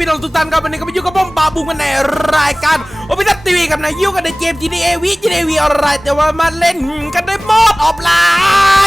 พี่น้องทุกท่านครับวันนี้ก็มาอยู่กับผมบาบูกันในรายการโอพิทัศทีวีกับนายยูกันในเกม GTA V GTA V อะไรแต่ว่ามาเล่นกันในโหมดออฟไล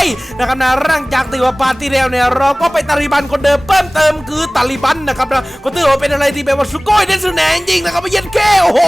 น์นะครับนะร่างจากตีว่าปาร์ตี้แล้วเนี่ยเราก็ไปตาลิบันคนเดิมเพิ่มเติมคือตาลิบันนะครับนะก็ถือว่าเป็นอะไรที่แบบว่าสุโกยเดนสุแหนจริงนะครับมาเย็นแค่โอ้โห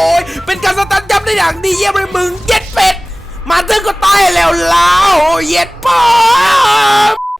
เป็นการสตันจับได้อย่างดีเยี่ยมเลยมึงเย็ดเป็ดมาถึงก็ตายแล้วแล้เย็ดปอ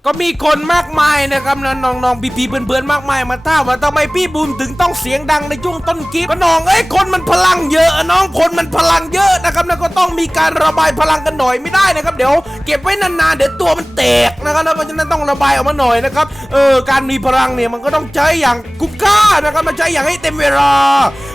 ก็มีคนมากมายนะครับนะน้องๆพี่ๆเพื่อนๆมากมายมาท้ามว่าทำไมพี่บูมถึงต้องเสียงดังในช่วงต้นคลิปก็น้องเอ้ยคนมันพลังเยอะน้องคนมันพลังเยอะนะครับนะก็ต้องมีการระบายพลังกันหน่อยไม่ได้นะครับเดี๋ยวเก็บไว้นานๆเดี๋ยวตัวมันแตกนะครับนะเพราะฉะนั้นต้องระบายออกมาหน่อยนะครับเออการมีพลังเนี่ยมันก็ต้องใช้อย่างคุ้มค่านะครับมาใช้อย่างให้เต็มเวลา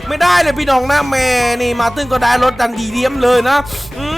ไม่ได้เลยพี่น้องนะแม่นี่มาตึ้งก็ได้รถดันดีเดียมเลยนะอืม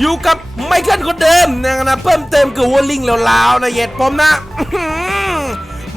อยู่กับไมเคิลคนเดิมนะนะเพิ่มเติมคือวอลลิงแล้วๆนะเย็ดผมนะอื้อหือ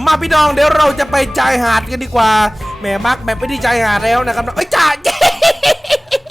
มาพี่น้องเดี๋ยวเราจะไปจายหาดกันดีกว่าแหมมักแบบไม่ได้จายหาดแล้วนะครับเอ้ยจ่า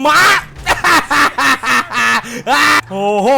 หมาโอ้โห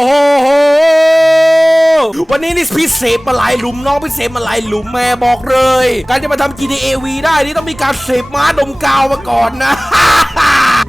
วันนี้นี่พิเศษมาหลายหลุมน้องพิเศษมาหลายหลุมแม่บอกเลย การจะมาทำ GTA V ได้นี่ต้องมีการเสพม้าดมกาวมาก่อนนะ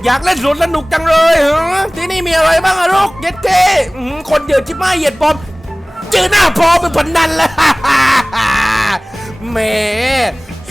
อยากเล่นสวนสนุกจังเลยฮะที่นี่มีอะไรบ้างอะลูกเย็ดเก้คนเยอะชิบไม่เหยียดปอมเจอหน้าพอเป็นพันนันแล้วแหม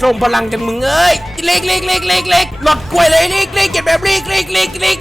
ส่งพลังจังมึงเอ้ยเล็กเล็กเล็กเล็กเล็กหลอดกล้วยเลยเล็กเล็กเก็บแบบเล็กเล็กเล็กเล็ก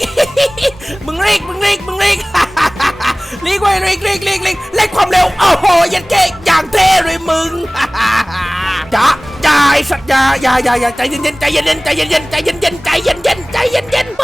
มึงเล็กมึงเล็กมึงเล็กเล็กไว้เล็กเล็กเล็กเล็กเล็กความเร็วโอ้โหยันเก้อย่างเท่เลยมึงจ้า จ่ายสัตว์ยาอย่าอย่าอย่าใจเย็นๆใจเย็นๆใจเย็นๆใจเย็นๆใจเย็นๆใจเย็นๆไป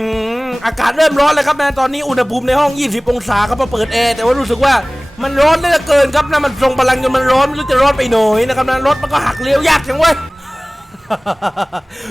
อืมอากาศเริ่มร้อนแล้วครับแม่ตอนนี้อุณหภูมิในห้อง 20 องศาครับพอเปิดแอร์แต่ว่ารู้สึกว่ามันร้อนเหลือเกินครับนะมันทรงพลังจนมันร้อนไม่รู้จะร้อนไปหน่อยนะครับนะรถมันก็หักเลี้ยวยากจังเว้ย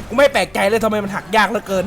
กูไม่แปลกใจเลยทำไมมันหักยากเหลือเกิน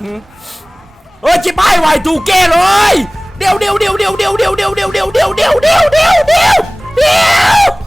เฮ้ยจิบายไวถูกแก้เลยเดี๋ยวเดี๋ยวเดี๋ยวเดี๋ยวเดี๋ยวเดี๋ยวเดี๋ยวเดี๋ยวเดี๋ยวเดี๋ยวเดี๋ยวเดี๋ยวเดี๋ยวเดี๋ยว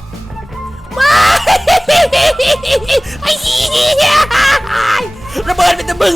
ไม่ไอ้เหี้ยระเบิดเป็นตะบึง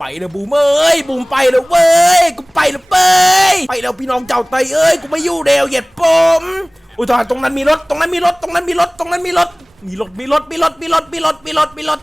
ไปเลยบูมเอ้ยบูมไปเลยเว้ยกูไปเลยเป้ยไปแล้วพี่น้องเจ้าไตเอ้ยกูไม่อยู่เดียวเหยียดปมอุทารตรงนั้นมีรถตรงนั้นมีรถตรงนั้นมีรถตรงนั้นมีรถ มีรถมีรถมีรถมีรถมีรถมีรถมีรถ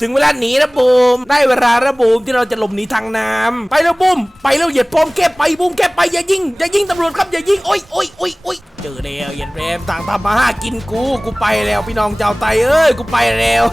ถึงเวลาหนีนะบูมได้เวลาแล้วบูมที่เราจะหลบหนีทางน้ำไปแล้วบูมไปแล้วเหยียดปมแก้ไปบูมแก้ไปอย่ายิงอย่ายิงตำรวจครับอย่ายิงโอ้ยโอ้ยโอ้ยโอ้ยเจอแล้วเหยียดแรมต่างทำมาหากินกูกูไปแล้วพี่น้องเจ้าไตเอ้ยกูไปแล้ว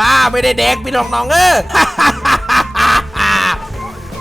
อ่าไม่ได้แดกพี่น้องน้องเออ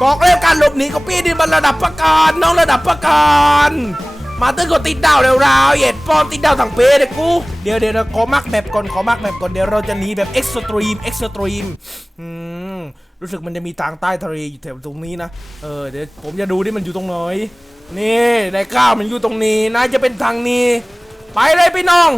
บอกแล้วการหลบหนีของพี่นี่มันระดับประการน้องระดับประการ มาตึ้งก็ติดดาวแล้วราวเหยียดป้อมติดดาวถังเปเลยกู เดี๋ยวเดี๋ยวขอมักแมปก่อนขอมักแมปก่อนเดี๋ยวเราจะหนีแบบเอ็กซ์ตรีมเอ็กซ์ตรีมอืมรู้สึกมันจะมีทางใต้ทะเลอยู่แถวตรงนี้นะ เออเดี๋ยวผมจะดูที่มันอยู่ตรงไหนนี่ได้ก้าวมันอยู่ตรงนี้นะจะเป็นทางนี้ ไปเลยพี่น้อง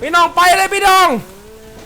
พี่น้องไปเลยพี่น้อง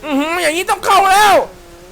อือหืออย่างนี้ต้องเข้าแล้ว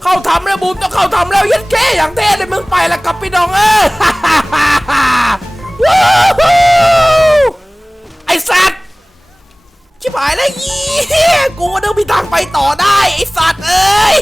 เข้าทำแล้วบูมต้องเข้าทำแล้วยันแค่อย่างเท่เลยมึงไปแล้วกับพี่น้องเออว้าวไอสัตว์ชิบ หายแล้วยี่กูก็นึกมีทางไปต่อได้ไอสัตว์เอ้ย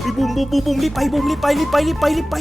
ไอ้บูมบูมบูมบูมรีบไปบูมรีบไปรีบไปรีบไปรีบไป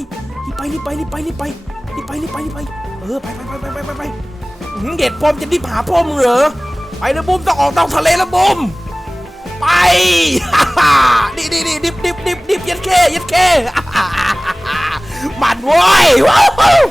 รีบไปรีบไปรีบไปรีบไปรีบไปรีบไปรีบไปเออไปไปไปไปไปไปไปเด็ดพรมจะรีบหาพ่อมึงเหรอไปเลยบูมต้องออกนอกทะเลแล้วบูมไปดิดิดิดิบดิบดิบดิบยัดแค่ยัดแค่มันว้ยว้าว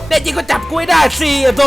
เด็กจริงก็จับกุ้ยได้สิอะโต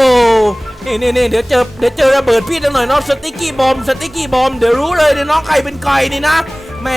นี่นี่นี่เดี๋ยวเจอเดี๋ยวเจอระเบิดพี่หน่อยเนาะสติ๊กกี้บอมสติ๊กกี้บอมเดี๋ยวรู้เลยเดี๋ยวน้องใครเป็นใครนี่นะแหม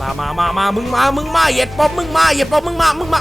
มามามามามึงมามึงมาเหยียดปอมมึงมาเหยียดปอมมึงมามึงมา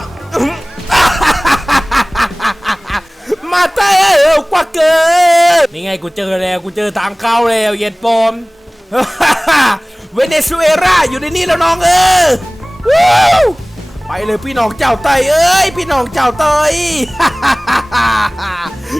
มาเต้กว่าเกินนี่ไงกูเจอแล้วกูเจอทางเข้าแล้วเหยียดปอมเวเนซุเอลาอยู่ในนี้แล้วน้องเออ ไปเลยพี่น้องเจ้าไตเอ้ยพี่น้องเจ้าไต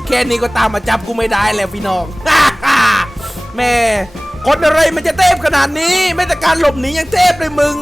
แค่นี้ก็ตามมาจับกูไม่ได้แล้วพี่น้องแม่คนอะไรมันจะเทพขนาดนี้ ไม่แต่การหลบหนียังเทพเลยมึง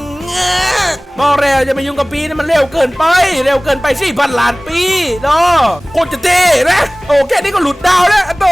มอแล้วจะมายุ่งกับปีนี่มันเร็วเกินไป เร็วเกินไปสี่พันล้านปีเนาะโคตรจะเท่นะโอ้แค่นี้ก็หลุดดาวแล้วอะโต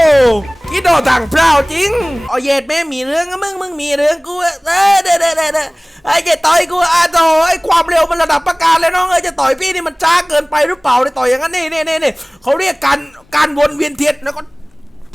อีโดต่างเปล่าจริงเอเย็ดแม่มีเรื่องมึงมึงมีเรื่องกูเด้อเด้อเด้อเด้อเด้อไอ้เจต่อยกูอะโตไอ้ความเร็วมันระดับประการเลยน้องเอ้ยจะต่อยพี่นี่มันช้าเกินไปหรือเปล่าเนี่ยต่อยอย่างนั้นนี่นี่นี่นี่เขาเรียกการการวนเวียนเทียนแล้วก็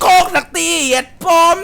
โคกสักตีเหยียดผม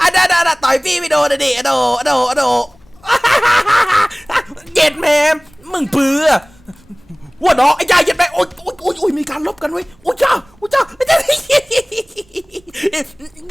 อะได้ได้ได้ต่อยพี่ไม่โดนะดิอะโดอะโดอะโด เย็ดแม่มึงเปื่อว่าดอกไอ้ยายเย็ดแม่โอ๊ยโอ๊ยโอ๊ยโอ๊ยมีการลบกันเว้ยโอ้ยจ้าโอ้ยจ้าไอ้ยา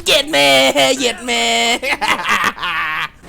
เย็ดแม่เย็ดแม่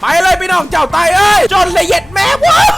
ไปเลยพี่น้องเจ้าตายเอ้ยจนเลยเย็ดแม่ว้าว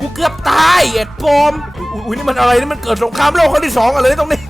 กูเกือบตายเหย็ดปอุ๊ยอุ้ยนี่มันอะไรนี่มันเกิดสงครามโลกครั้งที่สองอะไรตรงนี้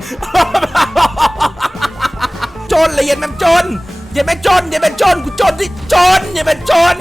จนเลยเหย็ดแม่จน อย่าแม่จนอย่าแม่จนกูจนที่จนอย่าแม่จน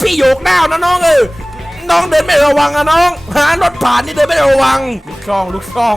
พี่โยกหน้านะน้องเออน้องเดินไม่ระวังอะน้องหารถผ่านนี่เดินไม่ระวังลูกซองลูกซอง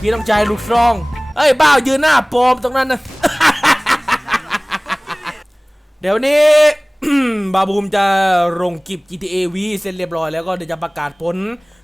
พี่ต้องใจลูกซองเอ้ยบ้ายืนหน้าปอมตรงนั้นนะเดี๋ยวนี้บาบูมจะลงคลิป GTA V เสร็จเรียบร้อยแล้วก็เดี๋ยวจะประกาศผล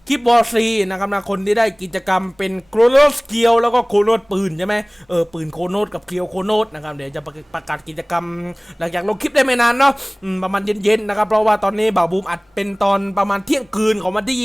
คลิปบอซีนะครับนะคนที่ได้กิจกรรมเป็นโครโนสเกียวแล้วก็โครโนสปืนใช่ไหมเออปืนโครโนสกับเกียวโครโนสนะครับเดี๋ยวจะประประกาศกิจกรรม หลังจากลงคลิปได้ไม่นานเนาะประมาณเย็นๆนะครับเพราะว่าตอนนี้บ่าวบูมอัดเป็นตอนประมาณเที่ยงคืนของวันที่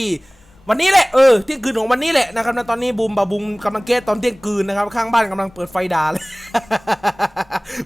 วันนี้แหละเออเที่ยงคืนของวันนี้แหละนะครับนะตอนนี้บูมบาบูมกำลังเกตตอนเที่ยงคืนนะครับข้างบ้านกำลังเปิดไฟด่าเลย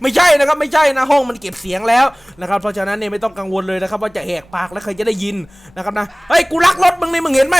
ไม่ใช่นะครับไม่ใช่นะห้องมันเก็บเสียงแล้วนะครับเพราะฉะนั้นเนี่ยไม่ต้องกังวลเลยนะครับว่าจะแหกปากแล้วใครจะได้ยินนะครับนะเฮ้ยกูรักรถมึงนี่มึงเห็นไหม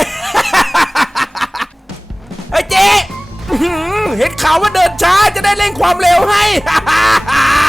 เฮ้ยเจ๊เห็นข่าวว่าเดินช้าจะได้เร่งความเร็วให้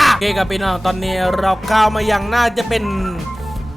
โอเคครับพี่น้องตอนนี้เราเข้าวมายังน่าจะเป็น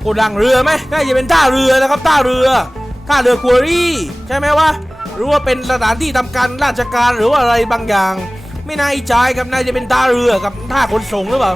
โกดังเรือไหมน่าจะเป็นท่าเรือนะครับท่าเรือ ท่าเรือควอรี่ใช่ไหมวะหรือว่าเป็นสถานที่ทำการราชการหรือว่าอะไรบางอย่าง ไม่น่าอิจฉาครับน่าจะเป็นท่าเรือกับท่าขนส่งหรือเปล่า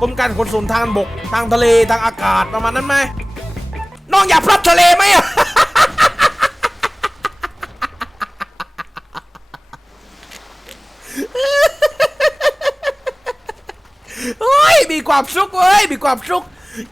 กรมการขนส่งทางบกทางทะเลทางอากาศประมาณนั้นไหมน้องอยากพลัดทะเลไหมอะเฮ้ยมีความสุขเว้ยมีความสุข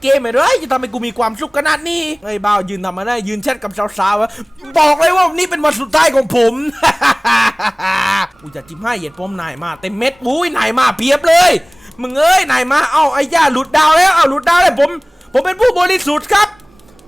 เกมไอ้เลยจะทำให้กูมีความสุขขนาดนี้เฮ้บ้าวยืนทำมาได้ยืนแชทกับสาวๆวะบอกเลยว่านี่เป็นวันสุดท้ายของผมกูจะจิ้มให้เหยียดพมนายมาเต็มเม็ดอุ้ยนายมาเพียบเลยมึงเอ้ยนายมาเอ้าไอ้ย่าหลุดดาวแล้วเอ้าหลุดดาวแล้วผม ผมเป็นผู้บริสุทธิ์ครับ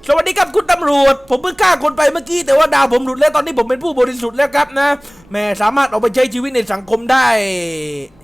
สวัสดีครับคุณตำรวจ ผมเพิ่งฆ่าคนไปเมื่อกี้แต่ว่าดาวผมหลุดแล้วตอนนี้ผมเป็นผู้บริสุทธิ์แล้วครับนะแม่สามารถออกไปใช้ชีวิตในสังคมได้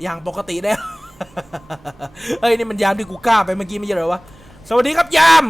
อย่างปกติแล้ว เฮ้ยนี่มันยามที่กูกล้าไปเมื่อกี้ไม่ใช่เหรอวะ สวัสดีครับยาม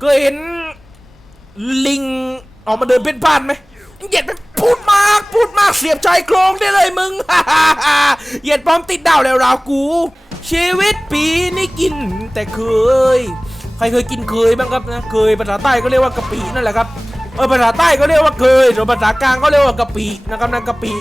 เคยเห็นลิงออกมาเดินเพ่นพ่านไหมเหยียดไปพูดมากพูดมากเสียบใจโครงได้เลยมึงเหยียดพร้อมติดดาวแล้วราวกู ชีวิตปีนี้กิน แต่เคย ใครเคยกินเคยบ้างครับนะเคยภาษาใต้ก็เรียกว่ากะปินั่นแหละครับเออภาษาใต้ก็เรียกว่าเคยส่วนภาษากลางก็เรียกว่ากะปินะครับนะกะปิ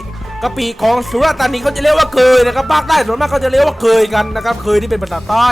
กะปิของสุราษฎร์ธานีเขาจะเรียกว่าเคยนะครับภาคใต้ส่วนมากเขาจะเรียกว่าเคยกันนะครับเคยที่เป็นภาษาใต้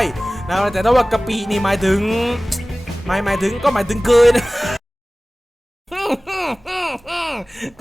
นะแต่ถ้าว่ากะปินี่หมายถึงหมายหมายถึงก็หมายถึงเคยนะ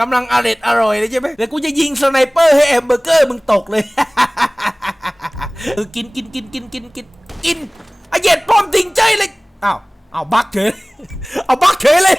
กำลังอร่อยอร่อยเลยใช่ไหมเดี๋ยวกูจะยิงสไนเปอร์ให้แอมเบอร์เกอร์มึงตกเลยเออกินกินกินกินกินกินกินไอเหย็ดป้อมติงใจเลยอ้าวเอาบักเฉยเอาบักเฉยเลย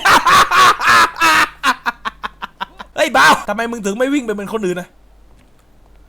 เฮ้ยบ้าวทำไมมึงถึงไม่วิ่งไปเหมือนคนอื่นนะ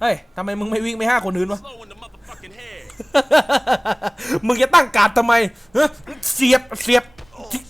เฮ้ยทำไมมึงไม่วิ่งไม่ห้าคนอื่นวะ Slow in the motherfucking head. มึงจะตั้งการดทำไมเฮ้ยเสียบเสียบ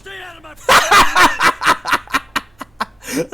Stay out of my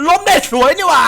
ล้มได้สวยนี่หว่า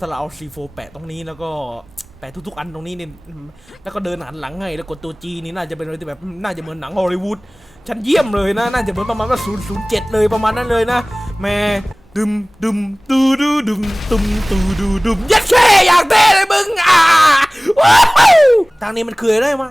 ถ้าเราเอา C4 แปะตรงนี้แล้วก็แปะทุกๆ อันตรงนี้เนี่ยแล้วก็เดินหันหลังให้แล้วกดตัว G นี่น่าจะเป็นอะไรที่แบบน่าจะเหมือนหนังฮอลลีวูดฉันเยี่ยมเลยนะ น่าจะเหมือนประมาณว่า007 เลยประมาณนั้นเลยนะแม่ ดึมดึมตูดูดึมตุมตูดูดึมยัดแช่อย่างเท่เลยมึงอ่าว้าวทางนี้มันคืออะไรมา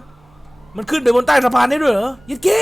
มันขึ้นไปบนใต้สะพานได้ด้วยเหรอยัดเก้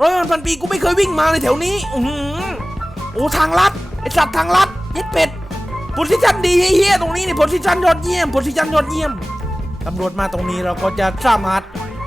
ร้อยวันพันปีกูไม่เคยวิ่งมาเลยแถวนี้อือโอ้ทางลัดไอสัตว์ทางลัดย็ดเป็ดโพสิชันดีเฮียตรงนี้นี่โพสิชันยอดเยี่ยมโพสิชันยอดเยี่ยมตำรวจมาตรงนี้เราก็จะสามารถ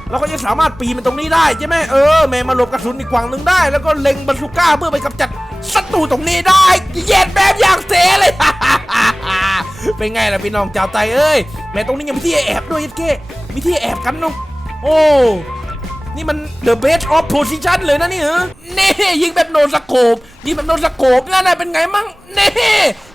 เราก็จะสามารถปีนมันตรงนี้ได้ใช่ไหมเออแม่มาหลบกระสุนอีกฝั่งหนึ่งได้ แล้วก็เล็งบาซูก้าเพื่อไปกำจัด ศัตรูตรงนี้ได้เย็ดแบบอย่างเสเลย เป็นไงล่ะพี่น้องเจ้าไตเอ้ยแม่ตรงนี้ยังมีที่แอบด้วยยัดเก้มีที่แอบกันเนาะโอ้นี่มัน the best of position เลยนะนี่เหรอเน่ยิงแบบโนสโคปยิงแบบโนสโคปแล้วนายเป็นไงมั่งเน่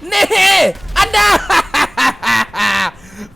เน่อันดา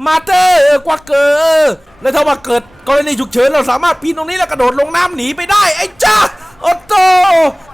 มาเตอร์กว่าเกอร์แล้วถ้าว่าเกิดกรณีฉุกเฉินเราสามารถปีนตรงนี้แล้วกระโดดลงน้ำหนีไปได้ไอ้จ้า โอ้โต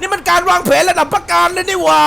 นี่มันการวางแผนระดับประการเลยนี่ว่า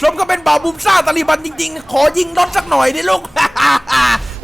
สมก็เป็นบ่าวบุมซ่าตาลีบันจริงๆ ขอยิงรถสักหน่อยดิลูก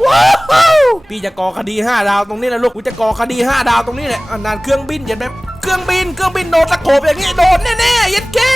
ว้าวพี่จะก่อคดี 5 ดาวตรงนี้นะลูกกูจะก่อคดี 5 ดาวตรงนี้แหละนานเครื่องบินเห็นไหมเครื่องบินเครื่องบินโดนตะโขบอย่างนี้โดนแน่ๆยัดแค่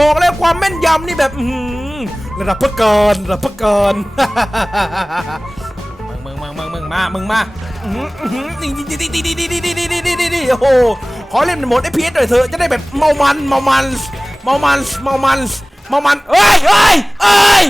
บอกเลยความแม่นยำนี่แบบอื้อหือระดับประกันระดับประกันมึงมึงมึงมึงมึงมา มึงมาอื้อหืออื้อหือนี่นี่นี่นี่นี่นี่นี่นี่นี่นี่นี่นี่โอ้โห ขอเล่นโหมดไอพีเอสหน่อยเถอะจะได้แบบเมามันเมามันเมามันเมามันเมามันเอ้ยเอ้ยเอ้ย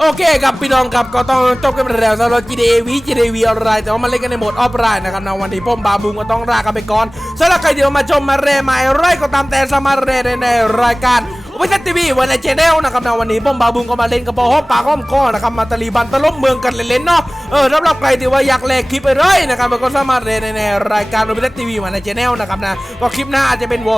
โอเคครับพี่น้องครับก็ต้องจบกันไปแล้วสำหรับ GTA V GTA V ออนไลน์แต่ว่ามาเล่นกันในโหมดออฟไลน์นะครับในวันนี้ผมบาบูมก็ต้องลากันไปก่อนสำหรับใครที่มาชมมาเรมาไรก็ตามแต่สามารถเรในรายการ วิทยทีวีวันในเจเนลนะครับนะวันนี้ผมบาบุงก็มาเล่นกับปอห้อมปากห้อมคอนะครับมาตะลีบันตะล่มเมืองกันเล่นๆเนาะเออสำหรับใครที่ว่าอยากแลกคลิปไปเลยนะครับมันก็สามารถเล่นในรายการวิทยทีวีวันในเจเนลนะครับนะก็คลิปหน้าอาจจะเป็นวอ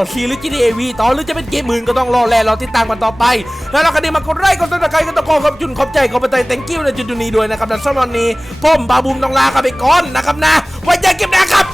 ร์ซีหรือ GTA V ต่อหรือจะเป็นเกมอื่นก็ต้องรอแลรอติดตามกันต่อไป แล้วเราก็ดีมากดไลค์กดติดตามก็ต้องขอขอบคุณขอบใจขอบใจ thank you ในจุดนี้ด้วยนะครับนะสำหรับวันนี้ผมบาบุมต้องลากันไปก่อนนะครับนะไว้เจอกันคลิปหน้าครับ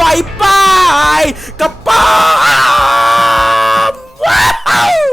บายบายกับ Woo!